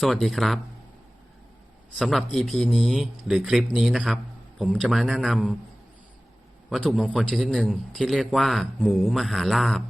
สวัสดีครับสำหรับ EP นี้หรือคลิปนี้นะครับ ผมจะมาแนะนำวัตถุมงคลชนิดหนึ่งที่เรียกว่า หมูมหาลาบ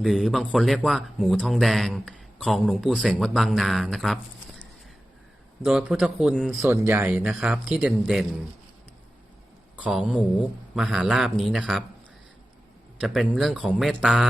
หรือบางคนเรียกว่า หมูทองแดงของหลวงปู่เสงวัดบางนานะครับ โดยพุทธคุณส่วนใหญ่นะครับที่เด่นๆ ของหมูมหาลาบนี้นะครับ จะเป็นเรื่องของเมตตา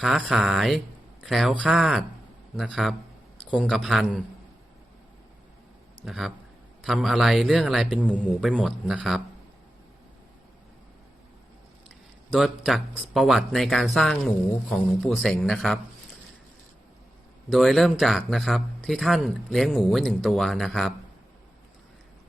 ค้าขาย แคล้วคลาดนะครับ คงกระพันนะครับทำอะไรเรื่องอะไรเป็นหมูหมูไปหมดนะครับ โดยจากประวัติในการสร้างหมูของหลวงปู่เสงนะครับ โดยเริ่มจากนะครับที่ท่านเลี้ยงหมูไว้หนึ่งตัวนะครับ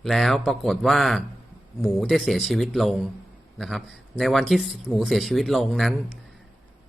แล้วปรากฏว่าหมูได้เสียชีวิตลงนะครับ ในวันที่หมูเสียชีวิตลงนั้น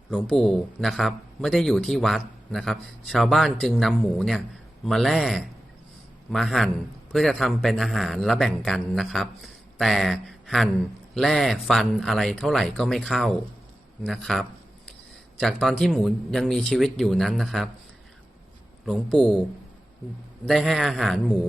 หลวงปู่นะครับ ไม่ได้อยู่ที่วัด นะครับ ชาวบ้านจึงนำหมูเนี่ยมาแล่มาหั่นเพื่อจะทำเป็นอาหารและแบ่งกันนะครับ แต่หั่นแล่ฟันอะไรเท่าไหร่ก็ไม่เข้านะครับ จากตอนที่หมูยังมีชีวิตอยู่นั้นนะครับ หลวงปู่ได้ให้อาหารหมู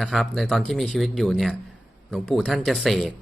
นะครับ ในตอนที่มีชีวิตอยู่เนี่ยหลวงปู่ท่านจะเสก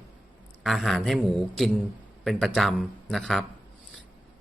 อาหารให้หมูกินเป็นประจำนะครับ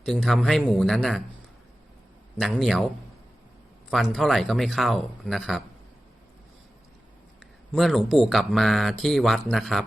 จึงทำให้หมูนั้นน่ะ หนังเหนียว ฟันเท่าไหร่ก็ไม่เข้านะครับ เมื่อหลวงปู่กลับมาที่วัดนะครับ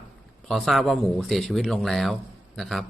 พอทราบว่าหมูเสียชีวิตลงแล้วนะครับ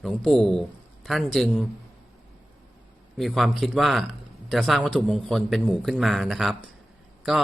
หลวงปู่ท่านจึง มีความคิดว่าจะสร้างวัตถุมงคลเป็นหมูขึ้นมานะครับ ก็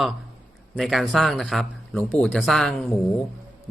ในการสร้างนะครับ หลวงปู่จะสร้างหมู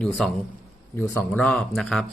อยู่สองอยู่สองรอบนะครับ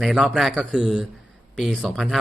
ในรอบแรกก็คือปี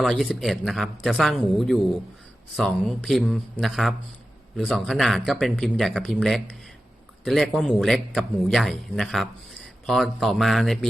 2521 นะครับ จะสร้างหมูอยู่ 2 พิมพ์นะครับ หรือ 2 ขนาดก็เป็นพิมพ์ใหญ่กับพิมพ์เล็ก จะเรียกว่าหมูเล็กกับหมูใหญ่นะครับ พอต่อมาในปี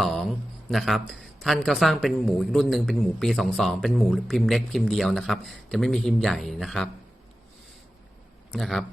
2522 นะครับ ท่านก็สร้างเป็นหมูอีกรุ่นหนึ่งเป็นหมูปี 22 เป็นหมูพิมพ์เล็กพิมพ์เดียวนะครับ จะไม่มีพิมพ์ใหญ่นะครับนะครับ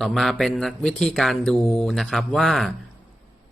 ต่อมาเป็นวิธีการดูนะครับว่า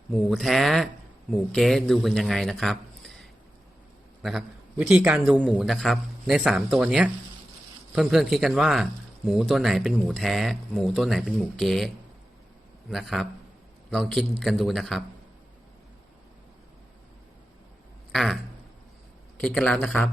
หมูแท้หมูเก๊ดูกันยังไงนะครับนะครับ วิธีการดูหมูนะครับ ใน 3 ตัวเนี้ย เพื่อนๆคิดกันว่า หมูตัวไหนเป็นหมูแท้ หมูตัวไหนเป็นหมูเก๊นะครับ ลองคิดกันดูนะครับ อะคิดกันแล้วนะครับ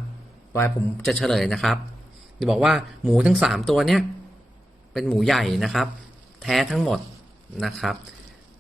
ไว้ผมจะเฉลยนะครับจะบอกว่าหมูทั้งสามตัวเนี้ยเป็นหมูใหญ่นะครับ แท้ทั้งหมดนะครับ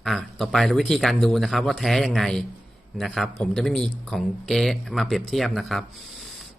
อะต่อไปเราวิธีการดูนะครับ ว่าแท้ยังไงนะครับ ผมจะไม่มีของเก๊มาเปรียบเทียบนะครับ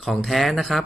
ของแท้นะครับ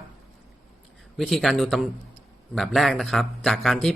วิธีการดูตำแบบแรกนะครับ จากการที่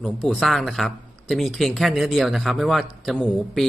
หลวงปู่สร้างนะครับ จะมีเพียงแค่เนื้อเดียวนะครับ ไม่ว่าจะหมูปี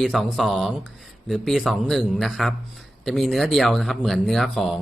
22 หรือปี 21 นะครับ จะมีเนื้อเดียวนะครับ เหมือนเนื้อของ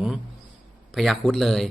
พญาคุดเลย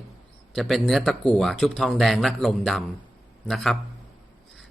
จะเป็นเนื้อตะกั่วชุบทองแดงและลมดำนะครับ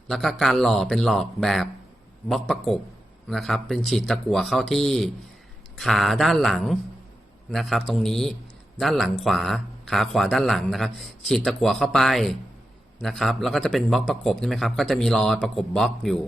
แล้วก็การหล่อเป็นหลอกแบบบล็อกประกบนะครับ เป็นฉีดตะกั่วเข้าที่ขาด้านหลังนะครับ ตรงนี้ด้านหลังขวา ขาขวาด้านหลังนะครับฉีดตะกั่วเข้าไปนะครับ แล้วก็จะเป็นบล็อกประกบใช่ไหมครับ ก็จะมีรอยประกบบล็อกอยู่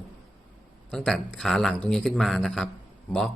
ตั้งแต่ขาหลังตรงนี้ขึ้นมานะครับบล็อก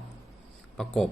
ประกบ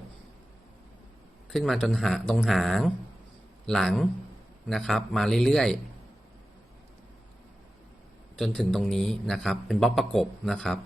ขึ้นมาจนหาตรงหาง หลังนะครับ มาเรื่อยๆ จนถึงตรงนี้นะครับ เป็นบล็อกประกบนะครับ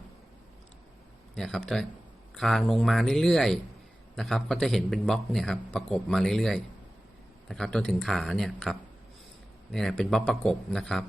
เนี่ยครับจะคางลงมาเรื่อยๆนะครับ ก็จะเห็นเป็นบล็อกเนี่ยครับประกบมาเรื่อยๆ นะครับจนถึงขาเนี่ยครับนี่เป็นบล็อกประกบนะครับ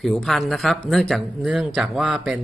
ผิวพันธุ์นะครับ เนื่องจากเนื่องจากว่าเป็น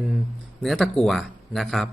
เนื้อตะกั่วนะครับ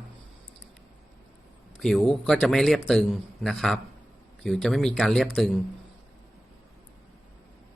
ผิวก็จะไม่เรียบตึงนะครับ ผิวจะไม่มีการเรียบตึง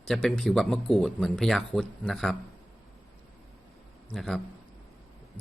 จะเป็นผิวแบบมะกรูดเหมือนพญาคุดนะครับนะครับ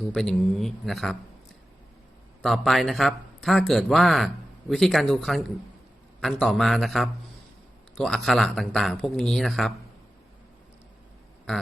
ดูเป็นอย่างนี้นะครับ ต่อไปนะครับ ถ้าเกิดว่าวิธีการดูครั้งอันต่อมานะครับ ตัวอักขระต่างๆ พวกนี้นะครับ อ่า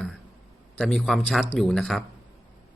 จะมีความชัดอยู่นะครับ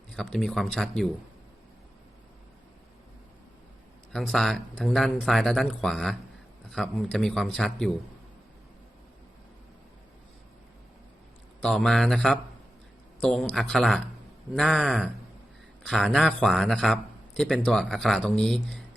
นะครับ จะมีความชัดอยู่ ทั้งซ้ายทั้งด้านซ้ายและด้านขวานะครับ มันจะมีความชัดอยู่ ต่อมานะครับ ตรงอักขระหน้าขาหน้าขวานะครับ ที่เป็นตัวอักขระตรงนี้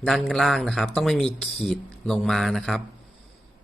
ด้านล่างนะครับ ต้องไม่มีขีดลงมานะครับ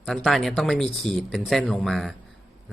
ด้านใต้เนี้ยต้องไม่มีขีดเป็นเส้นลงมา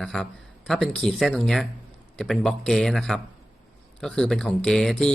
นะครับ ถ้าเป็นขีดเส้นตรงเนี้ยจะเป็นบล็อกเก๊นะครับ ก็คือเป็นของเก๊ที่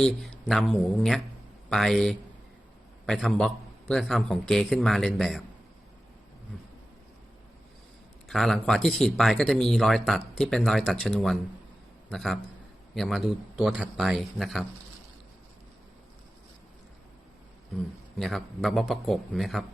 นำหมูตรงเนี้ยไปไปทำบล็อกเพื่อทำของเก๊ขึ้นมาเลนแบบขาหลังขวาที่ฉีดไปก็จะมีรอยตัดที่เป็นรอยตัดชนวนนะครับอย่ามาดูตัวถัดไปนะครับเนี่ยครับแบบบล็อกประกบเห็นไหมครับ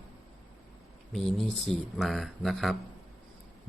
มีนี่ขีดมานะครับ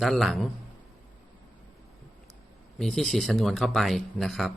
ด้านหลัง มีที่ฉีดชนวนเข้าไปนะครับ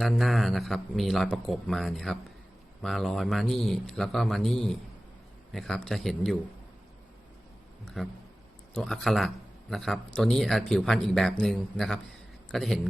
ด้านหน้านะครับ มีรอยประกบมาเนี่ยครับ มารอยมานี่แล้วก็มานี่นะครับ จะเห็นอยู่นะครับ ตัวอักขระนะครับ ตัวนี้ผิวพันธุ์อีกแบบหนึ่งนะครับ ก็จะเห็น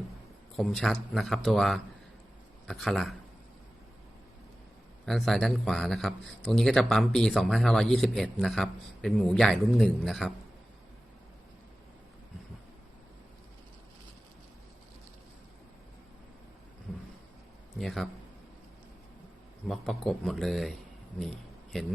คมชัดนะครับ ตัวอักขระ ด้านซ้ายด้านขวานะครับ ตรงนี้ก็จะปั๊มปี 2521 นะครับ เป็นหมูใหญ่รุ่นหนึ่งนะครับ เนี่ยครับบล็อกประกบหมดเลย นี่เห็น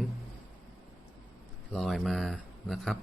รอยมานะครับ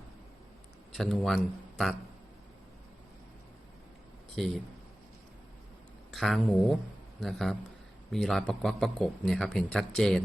ชนวนตัด ขีด คางหมูนะครับ มีรอยประกวักประกบเนี่ยครับเห็นชัดเจน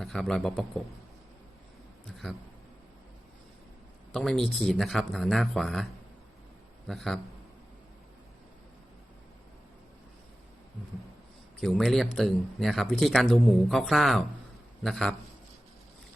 นะครับรอยบอประกบนะครับต้องไม่มีขีดนะครับหนาหน้าขวานะครับ ผิวไม่เรียบตึงเนี่ยครับวิธีการดูหมูคร่าวๆนะครับ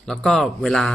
แล้วก็เวลา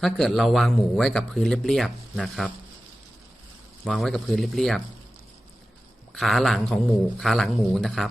ถ้าเกิดเราวางหมูไว้กับพื้นเรียบๆนะครับ วางไว้กับพื้นเรียบๆขาหลังของหมูขาหลังหมูนะครับ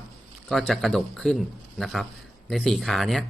ก็จะกระดกขึ้นนะครับ ในสี่ขาเนี้ย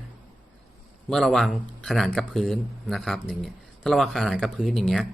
เมื่อราวางขนานกับพื้นนะครับอย่างเงี้ยถ้าราวางขนานกับพื้นอย่างเงี้ย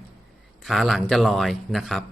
ขาหลังจะลอยนะครับ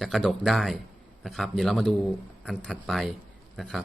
จะกระดกได้นะครับ เดี๋ยวเรามาดูอันถัดไปนะครับ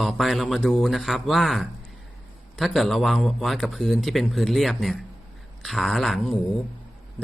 ต่อไปเรามาดูนะครับว่า ถ้าเกิดเราวางไว้กับพื้นที่เป็นพื้นเรียบเนี่ย ขาหลังหมู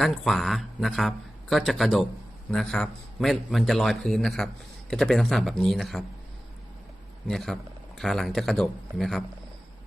ด้านขวานะครับ ก็จะกระดกนะครับ ไม่มันจะลอยพื้นนะครับ ก็จะเป็นลักษณะแบบนี้นะครับ เนี่ยครับ ขาหลังจะกระดกเห็นไหมครับ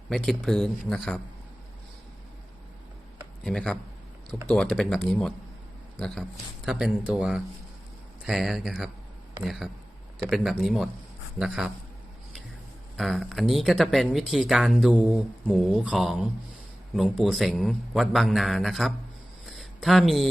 ไม่ทิศพื้นนะครับ เห็นไหมครับ ทุกตัวจะเป็นแบบนี้หมดนะครับ ถ้าเป็นตัวแท้นะครับ เนี่ยครับ จะเป็นแบบนี้หมดนะครับ อ่าอันนี้ก็จะเป็นวิธีการดูหมูของหลวงปู่เสงวัดบางนานะครับ ถ้ามี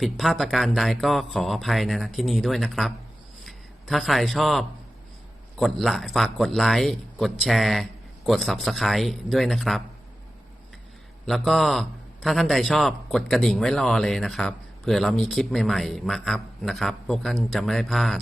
ผิดพลาดประการใดก็ขออภัยในที่นี้ด้วยนะครับ ถ้าใครชอบกดไลค์ฝากกดไลค์กดแชร์ กด Subscribe ด้วยนะครับ แล้วก็ถ้าท่านใดชอบกดกระดิ่งไว้รอเลยนะครับเผื่อเรามีคลิปใหม่ ๆ มาอัพนะครับ พวกท่านจะไม่ได้พลาด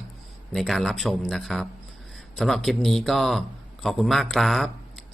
ในการรับชมนะครับ สำหรับคลิปนี้ก็ขอบคุณมากครับ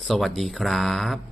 สวัสดีครับ